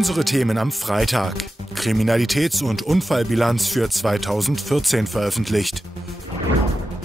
Unsere Themen am Freitag. Kriminalitäts- und Unfallbilanz für 2014 veröffentlicht.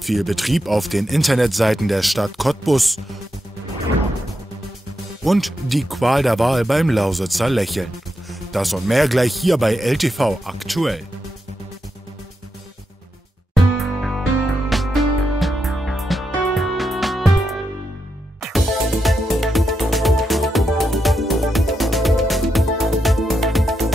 Viel Betrieb auf den Internetseiten der Stadt Cottbus. Und die Qual der Wahl beim Lausitzer Lächeln. Das und mehr gleich hier bei LTV aktuell.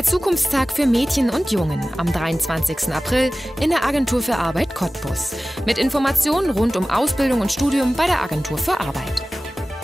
Der Zukunftstag für Mädchen und Jungen am 23. April in der Agentur für Arbeit Cottbus. Mit Informationen rund um Ausbildung und Studium bei der Agentur für Arbeit.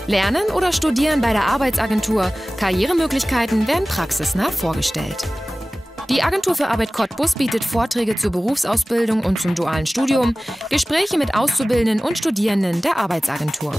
Lernen oder studieren bei der Arbeitsagentur. Karrieremöglichkeiten werden praxisnah vorgestellt. Die Agentur für Arbeit Cottbus bietet Vorträge zur Berufsausbildung und zum dualen Studium, Gespräche mit Auszubildenden und Studierenden der Arbeitsagentur.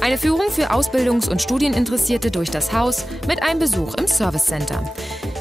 Eine Führung für Ausbildungs- und Studieninteressierte durch das Haus mit einem Besuch im Service Center.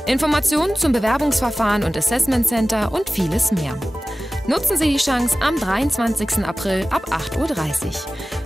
Informationen zum Bewerbungsverfahren und Assessment Center und vieles mehr. Nutzen Sie die Chance am 23. April ab 8.30 Uhr.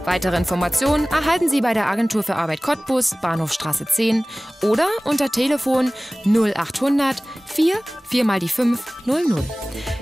Weitere Informationen erhalten Sie bei der Agentur für Arbeit Cottbus, Bahnhofstraße 10 oder unter Telefon 0800 4 4 mal die 5 00.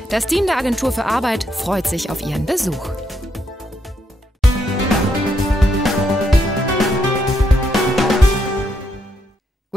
Das Team der Agentur für Arbeit freut sich auf Ihren Besuch.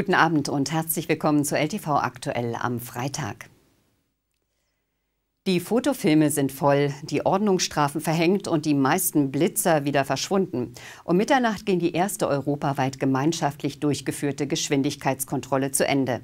Guten Abend und herzlich willkommen zu LTV aktuell am Freitag. Die Fotofilme sind voll, die Ordnungsstrafen verhängt und die meisten Blitzer wieder verschwunden. Um Mitternacht ging die erste europaweit gemeinschaftlich durchgeführte Geschwindigkeitskontrolle zu Ende.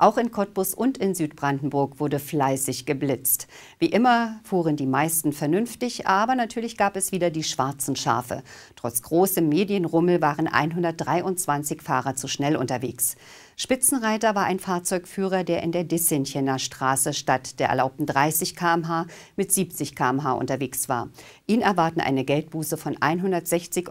Auch in Cottbus und in Südbrandenburg wurde fleißig geblitzt. Wie immer fuhren die meisten vernünftig, aber natürlich gab es wieder die schwarzen Schafe. Trotz großem Medienrummel waren 123 Fahrer zu schnell unterwegs. Spitzenreiter war ein Fahrzeugführer, der in der Dissinchener Straße statt der erlaubten 30 km/h mit 70 km/h unterwegs war. Ihn erwarten eine Geldbuße von 160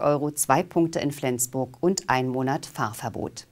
Euro, zwei Punkte in Flensburg und ein Monat Fahrverbot.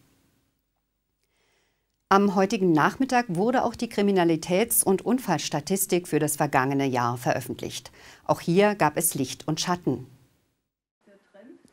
Am heutigen Nachmittag wurde auch die Kriminalitäts- und Unfallstatistik für das vergangene Jahr veröffentlicht. Auch hier gab es Licht und Schatten.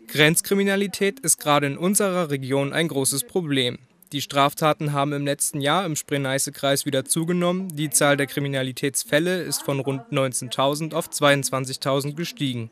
Grenzkriminalität ist gerade in unserer Region ein großes Problem. Die Straftaten haben im letzten Jahr im Spree-Neiße-Kreis wieder zugenommen. Die Zahl der Kriminalitätsfälle ist von rund 19.000 auf 22.000 gestiegen.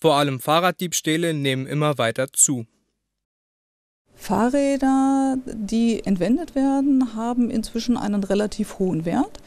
Vor allem Fahrraddiebstähle nehmen immer weiter zu. Fahrräder, die entwendet werden, haben inzwischen einen relativ hohen Wert.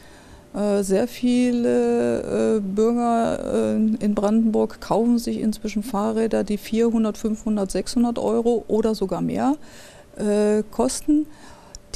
Äh, sehr viele äh, Bürger äh, in Brandenburg kaufen sich inzwischen Fahrräder, die 400, 500, 600 Euro oder sogar mehr kosten.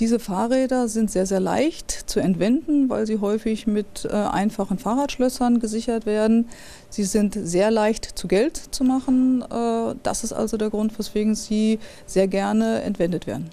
Diese Fahrräder sind sehr, sehr leicht zu entwenden, weil sie häufig mit äh, einfachen Fahrradschlössern gesichert werden. Sie sind sehr leicht zu Geld zu machen. Äh, das ist also der Grund, weswegen sie sehr gerne entwendet werden.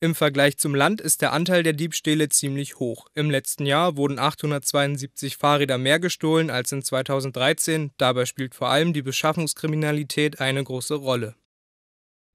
Im Vergleich zum Land ist der Anteil der Diebstähle ziemlich hoch. Im letzten Jahr wurden 872 Fahrräder mehr gestohlen als in 2013. Dabei spielt vor allem die Beschaffungskriminalität eine große Rolle.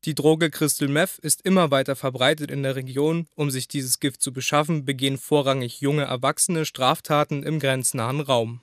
Die Droge Crystal Meth ist immer weiter verbreitet in der Region. Um sich dieses Gift zu beschaffen, begehen vorrangig junge Erwachsene Straftaten im grenznahen Raum.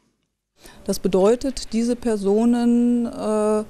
Das bedeutet, diese Personen äh,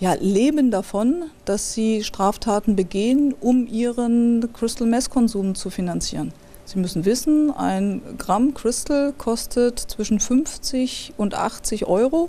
ja, leben davon, dass sie Straftaten begehen, um ihren Crystal Meth Konsum zu finanzieren. Sie müssen wissen, ein Gramm Crystal kostet zwischen 50 und 80 Euro.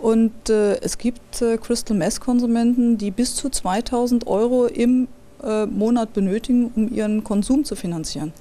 Und äh, es gibt äh, Crystal Meth Konsumenten, die bis zu 2000 Euro im äh, Monat benötigen, um ihren Konsum zu finanzieren.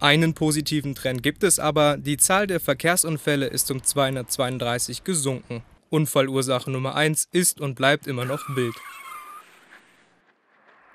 Einen positiven Trend gibt es aber, die Zahl der Verkehrsunfälle ist um 232 gesunken. Unfallursache Nummer 1 ist und bleibt immer noch Bild.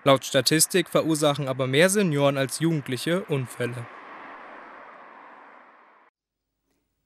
Laut Statistik verursachen aber mehr Senioren als Jugendliche Unfälle.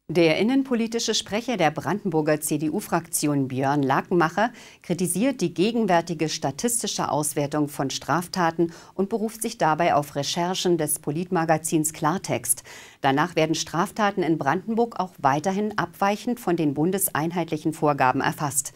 Der innenpolitische Sprecher der Brandenburger CDU-Fraktion Björn Lakenmacher kritisiert die gegenwärtige statistische Auswertung von Straftaten und beruft sich dabei auf Recherchen des Politmagazins Klartext. Danach werden Straftaten in Brandenburg auch weiterhin abweichend von den bundeseinheitlichen Vorgaben erfasst.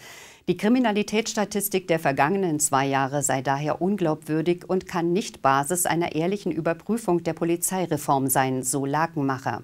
Die Kriminalitätsstatistik der vergangenen zwei Jahre sei daher unglaubwürdig und kann nicht Basis einer ehrlichen Überprüfung der Polizeireform sein, so Lakenmacher.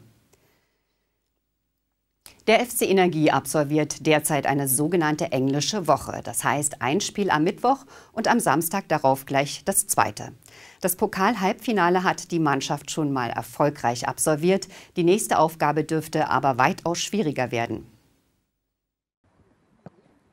Der FC Energie absolviert derzeit eine sogenannte englische Woche. Das heißt ein Spiel am Mittwoch und am Samstag darauf gleich das zweite. Das Pokal-Halbfinale hat die Mannschaft schon mal erfolgreich absolviert. Die nächste Aufgabe dürfte aber weitaus schwieriger werden.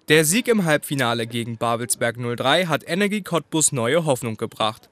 Der Sieg im Halbfinale gegen Babelsberg 03 hat Energie Cottbus neue Hoffnung gebracht.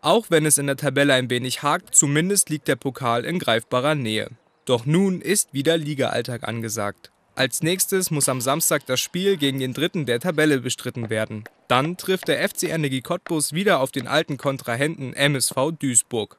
Auch wenn es in der Tabelle ein wenig hakt, zumindest liegt der Pokal in greifbarer Nähe. Doch nun ist wieder Ligaalltag angesagt. Als nächstes muss am Samstag das Spiel gegen den Dritten der Tabelle bestritten werden. Dann trifft der FC Energie Cottbus wieder auf den alten Kontrahenten MSV Duisburg.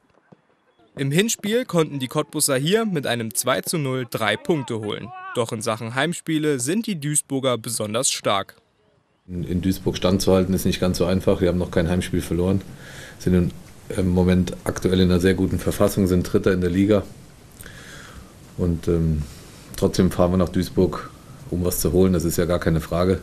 Im Hinspiel konnten die Cottbusser hier mit einem 2 zu 0 drei Punkte holen. Doch in Sachen Heimspiele sind die Duisburger besonders stark. In Duisburg standzuhalten ist nicht ganz so einfach. Wir haben noch kein Heimspiel verloren, sind im Moment aktuell in einer sehr guten Verfassung, sind Dritter in der Liga. Und ähm, trotzdem fahren wir nach Duisburg, um was zu holen. Das ist ja gar keine Frage.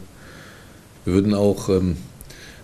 Wir würden auch, ähm,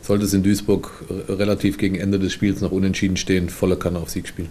sollte es in Duisburg relativ gegen Ende des Spiels noch unentschieden stehen, volle Kanne auf Sieg spielen.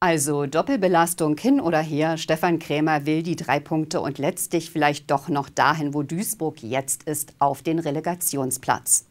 Also Doppelbelastung hin oder her. Stefan Krämer will die drei Punkte und letztlich vielleicht doch noch dahin, wo Duisburg jetzt ist, auf den Relegationsplatz.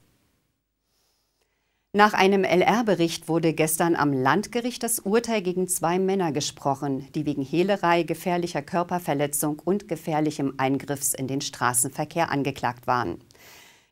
Nach einem LR-Bericht wurde gestern am Landgericht das Urteil gegen zwei Männer gesprochen, die wegen Hehlerei, gefährlicher Körperverletzung und gefährlichem Eingriffs in den Straßenverkehr angeklagt waren.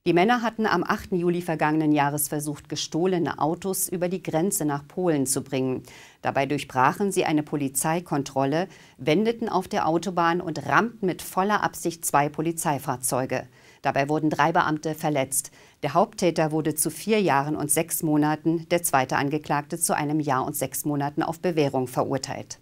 Die Männer hatten am 8. Juli vergangenen Jahres versucht, gestohlene Autos über die Grenze nach Polen zu bringen. Dabei durchbrachen sie eine Polizeikontrolle, wendeten auf der Autobahn und rammten mit voller Absicht zwei Polizeifahrzeuge. Dabei wurden drei Beamte verletzt. Der Haupttäter wurde zu vier Jahren und sechs Monaten, der zweite Angeklagte zu einem Jahr und sechs Monaten auf Bewährung verurteilt.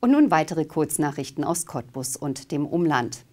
Und nun weitere Kurznachrichten aus Cottbus und dem Umland.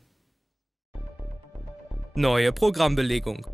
Neue Programmbelegung.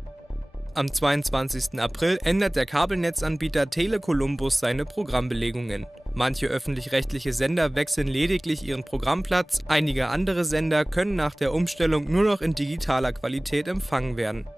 Am 22. April ändert der Kabelnetzanbieter Tele Columbus seine Programmbelegungen. Manche öffentlich-rechtliche Sender wechseln lediglich ihren Programmplatz, einige andere Sender können nach der Umstellung nur noch in digitaler Qualität empfangen werden.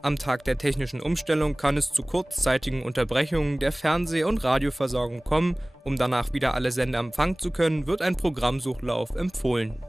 Am Tag der technischen Umstellung kann es zu kurzzeitigen Unterbrechungen der Fernseh- und Radioversorgung kommen. Um danach wieder alle Sender empfangen zu können, wird ein Programmsuchlauf empfohlen.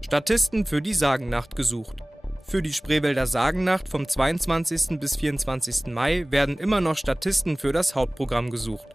Statisten für die Sagennacht gesucht. Für die Spreewälder Sagennacht vom 22. bis 24. Mai werden immer noch Statisten für das Hauptprogramm gesucht.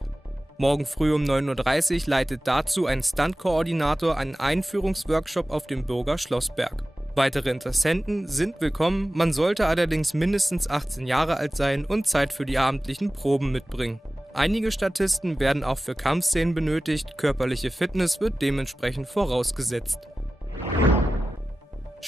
Morgen früh um 9.30 Uhr leitet dazu ein Stunt-Koordinator einen Einführungsworkshop auf dem Bürger Schlossberg. Weitere Interessenten sind willkommen, man sollte allerdings mindestens 18 Jahre alt sein und Zeit für die abendlichen Proben mitbringen. Einige Statisten werden auch für Kampfszenen benötigt, körperliche Fitness wird dementsprechend vorausgesetzt.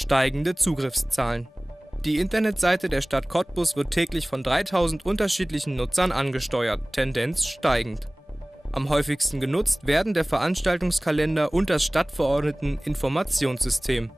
Steigende Zugriffszahlen. Die Internetseite der Stadt Cottbus wird täglich von 3000 unterschiedlichen Nutzern angesteuert, Tendenz steigend. Am häufigsten genutzt werden der Veranstaltungskalender und das Stadtverordneten-Informationssystem.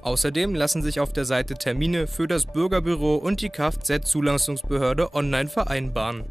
Außerdem lassen sich auf der Seite Termine für das Bürgerbüro und die Kfz-Zulassungsbehörde online vereinbaren.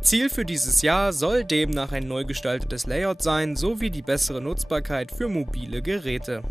Ziel für dieses Jahr soll demnach ein neu gestaltetes Layout sein, sowie die bessere Nutzbarkeit für mobile Geräte.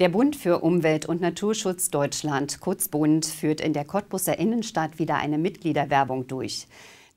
Der Bund für Umwelt und Naturschutz Deutschland, kurz Bund, führt in der Cottbuser Innenstadt wieder eine Mitgliederwerbung durch.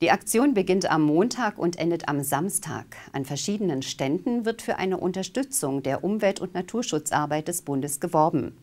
Die Aktion beginnt am Montag und endet am Samstag. An verschiedenen Ständen wird für eine Unterstützung der Umwelt- und Naturschutzarbeit des Bundes geworben.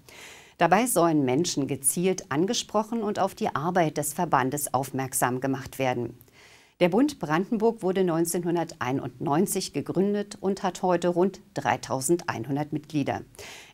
Dabei sollen Menschen gezielt angesprochen und auf die Arbeit des Verbandes aufmerksam gemacht werden. Der Bund Brandenburg wurde 1991 gegründet und hat heute rund 3100 Mitglieder.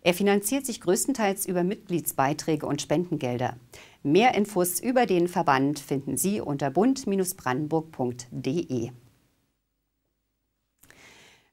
Er finanziert sich größtenteils über Mitgliedsbeiträge und Spendengelder. Mehr Infos über den Verband finden Sie unter bund-brandenburg.de.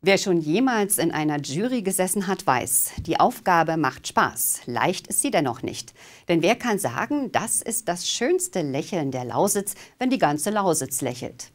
Wer schon jemals in einer Jury gesessen hat, weiß, die Aufgabe macht Spaß. Leicht ist sie dennoch nicht. Denn wer kann sagen, das ist das schönste Lächeln der Lausitz, wenn die ganze Lausitz lächelt?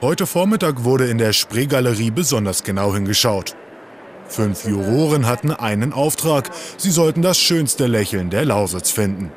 Heute Vormittag wurde in der Spreegalerie besonders genau hingeschaut. Fünf Juroren hatten einen Auftrag. Sie sollten das schönste Lächeln der Lausitz finden.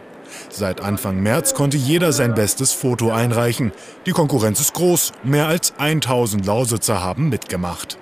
Seit Anfang März konnte jeder sein bestes Foto einreichen. Die Konkurrenz ist groß. Mehr als 1000 Lausitzer haben mitgemacht.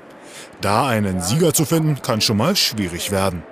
Da einen Sieger zu finden, kann schon mal schwierig werden.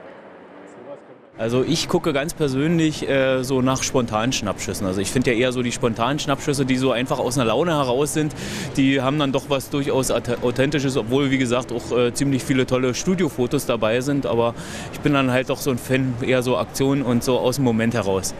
Also ich gucke ganz persönlich äh, so nach spontanen Schnappschüssen. Also ich finde ja eher so die spontanen Schnappschüsse, die so einfach aus einer Laune heraus sind, die haben dann doch was durchaus Authentisches, obwohl wie gesagt auch äh, ziemlich viele tolle Studiofotos dabei sind. Aber ich bin dann halt doch so ein Fan eher so Aktionen und so aus dem Moment heraus.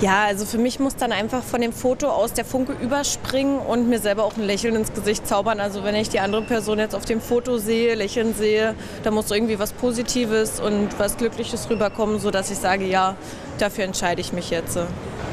Ja, also für mich muss dann einfach von dem Foto aus der Funke überspringen und mir selber auch ein Lächeln ins Gesicht zaubern. Also wenn ich die andere Person jetzt auf dem Foto sehe, lächeln sehe, da muss irgendwie was Positives und was Glückliches rüberkommen, sodass dass ich sage, ja, dafür entscheide ich mich jetzt.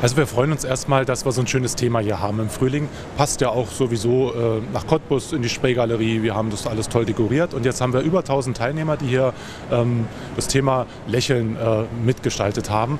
Also wir freuen uns erstmal, dass wir so ein schönes Thema hier haben im Frühling. Passt ja auch sowieso äh, nach Cottbus in die Spraygalerie. Wir haben das alles toll dekoriert und jetzt haben wir über 1000 Teilnehmer, die hier ähm, das Thema Lächeln äh, mitgestaltet haben.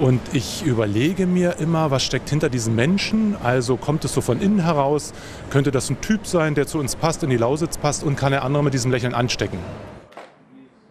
Und ich überlege mir immer, was steckt hinter diesen Menschen. Also kommt es so von innen heraus? Könnte das ein Typ sein, der zu uns passt, in die Lausitz passt und kann er andere mit diesem Lächeln anstecken?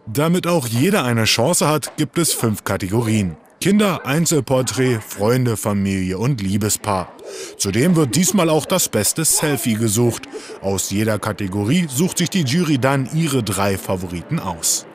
Damit auch jeder eine Chance hat, gibt es fünf Kategorien. Kinder, Einzelporträt, Freunde, Familie und Liebespaar. Zudem wird diesmal auch das beste Selfie gesucht. Aus jeder Kategorie sucht sich die Jury dann ihre drei Favoriten aus.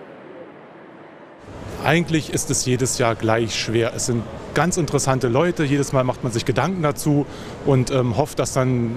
Eigentlich ist es jedes Jahr gleich schwer. Es sind ganz interessante Leute. Jedes Mal macht man sich Gedanken dazu und ähm, hofft, dass dann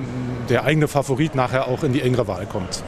der eigene Favorit nachher auch in die engere Wahl kommt.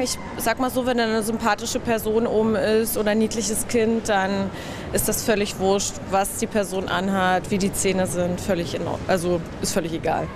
Ich sag mal so, wenn eine sympathische Person oben ist oder ein niedliches Kind, dann ist das völlig wurscht, was die Person anhat, wie die Zähne sind, völlig in, also ist völlig egal.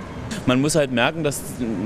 Man muss halt merken, dass,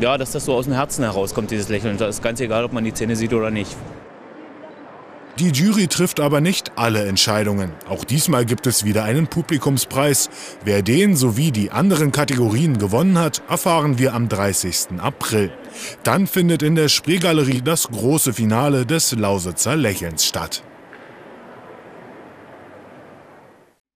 ja, dass das so aus dem Herzen herauskommt, dieses Lächeln. Da ist ganz egal, ob man die Zähne sieht oder nicht. Die Jury trifft aber nicht alle Entscheidungen. Auch diesmal gibt es wieder einen Publikumspreis. Wer den sowie die anderen Kategorien gewonnen hat, erfahren wir am 30. April. Dann findet in der Spreegalerie das große Finale des Lausitzer Lächelns statt.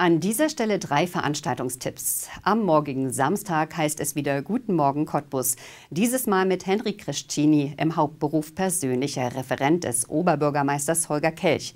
An dieser Stelle drei Veranstaltungstipps. Am morgigen Samstag heißt es wieder Guten Morgen Cottbus. Dieses Mal mit Henry Crescini im Hauptberuf persönlicher Referent des Oberbürgermeisters Holger Kelch.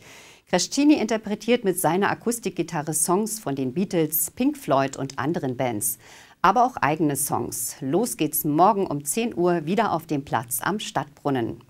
Crescini interpretiert mit seiner Akustikgitarre Songs von den Beatles, Pink Floyd und anderen Bands. Aber auch eigene Songs. Los geht's morgen um 10 Uhr wieder auf dem Platz am Stadtbrunnen.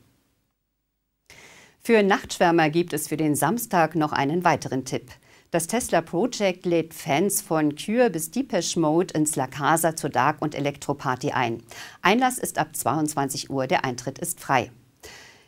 Für Nachtschwärmer gibt es für den Samstag noch einen weiteren Tipp. Das Tesla Project lädt Fans von Cure bis Depeche Mode ins La Casa zur Dark- und Elektroparty ein. Einlass ist ab 22 Uhr, der Eintritt ist frei.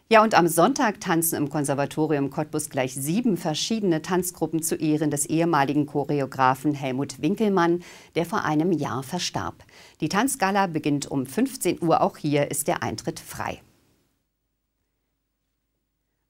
Ja, und am Sonntag tanzen im Konservatorium Cottbus gleich sieben verschiedene Tanzgruppen zu Ehren des ehemaligen Choreografen Helmut Winkelmann, der vor einem Jahr verstarb. Die Tanzgala beginnt um 15 Uhr. Auch hier ist der Eintritt frei.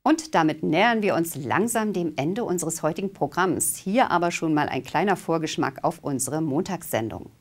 Und damit nähern wir uns langsam dem Ende unseres heutigen Programms. Hier aber schon mal ein kleiner Vorgeschmack auf unsere Montagssendung.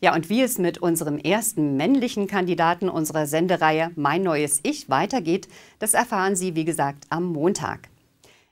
Ja, und wie es mit unserem ersten männlichen Kandidaten unserer Sendereihe Mein neues Ich weitergeht, das erfahren Sie, wie gesagt, am Montag.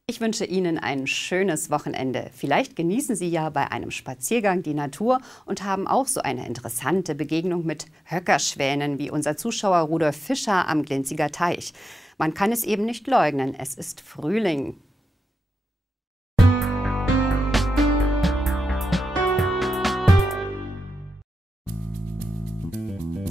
Ich wünsche Ihnen ein schönes Wochenende. Vielleicht genießen Sie ja bei einem Spaziergang die Natur und haben auch so eine interessante Begegnung mit Höckerschwänen wie unser Zuschauer Rudolf Fischer am Glinziger Teich. Man kann es eben nicht leugnen, es ist Frühling.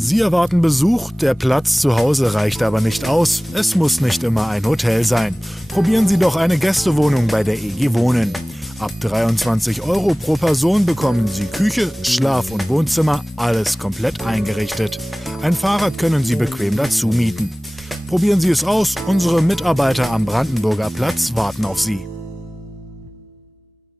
Sie erwarten Besuch, der Platz zu Hause reicht aber nicht aus. Es muss nicht immer ein Hotel sein. Probieren Sie doch eine Gästewohnung bei der EG Wohnen. Ab 23 Euro pro Person bekommen Sie Küche, Schlaf- und Wohnzimmer, alles komplett eingerichtet. Ein Fahrrad können Sie bequem dazu mieten. Probieren Sie es aus, unsere Mitarbeiter am Brandenburger Platz warten auf Sie.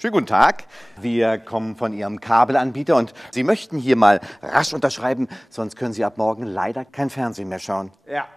Schönen guten Tag. Wir kommen von Ihrem Kabelanbieter und Sie möchten hier mal rasch unterschreiben, sonst können Sie ab morgen leider kein Fernsehen mehr schauen. Ja.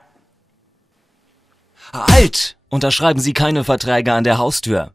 Halt! Unterschreiben Sie keine Verträge an der Haustür.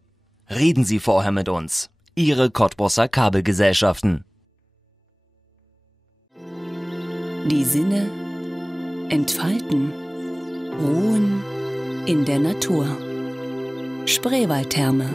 Reden Sie vorher mit uns. Ihre Cottbusser Kabelgesellschaften. Die Sinne entfalten, ruhen in der Natur. Spreewaldtherme,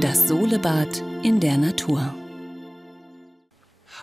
das Sohlebad in der Natur.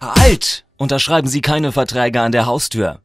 Halt! Unterschreiben Sie keine Verträge an der Haustür.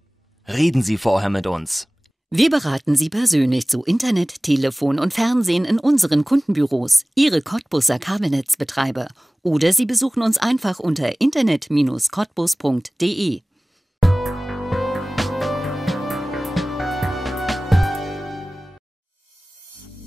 Reden Sie vorher mit uns. Wir beraten Sie persönlich zu Internet, Telefon und Fernsehen in unseren Kundenbüros, Ihre Cottbusser Kabelnetzbetreiber. Oder Sie besuchen uns einfach unter internet-cottbus.de.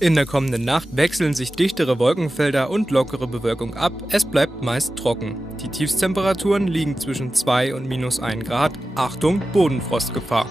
In der kommenden Nacht wechseln sich dichtere Wolkenfelder und lockere Bewölkung ab. Es bleibt meist trocken. Die Tiefstemperaturen liegen zwischen 2 und minus 1 Grad. Achtung, Bodenfrostgefahr.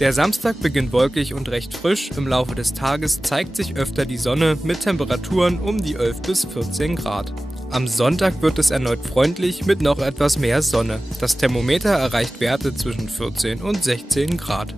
Der Samstag beginnt wolkig und recht frisch. Im Laufe des Tages zeigt sich öfter die Sonne mit Temperaturen um die 11 bis 14 Grad. Am Sonntag wird es erneut freundlich mit noch etwas mehr Sonne. Das Thermometer erreicht Werte zwischen 14 und 16 Grad.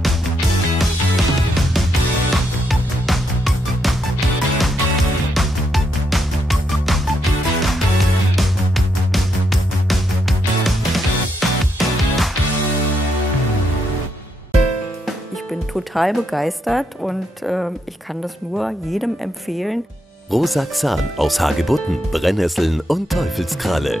Total begeistert und äh, ich kann das nur jedem empfehlen. Rosaxan aus Hagebutten, Brennnesseln und Teufelskralle.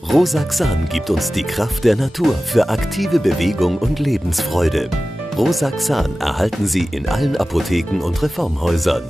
Rosaxan gibt uns die Kraft der Natur für aktive Bewegung und Lebensfreude. Rosaxan erhalten Sie in allen Apotheken und Reformhäusern.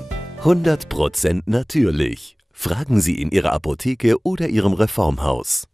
100% natürlich. Fragen Sie in Ihrer Apotheke oder Ihrem Reformhaus.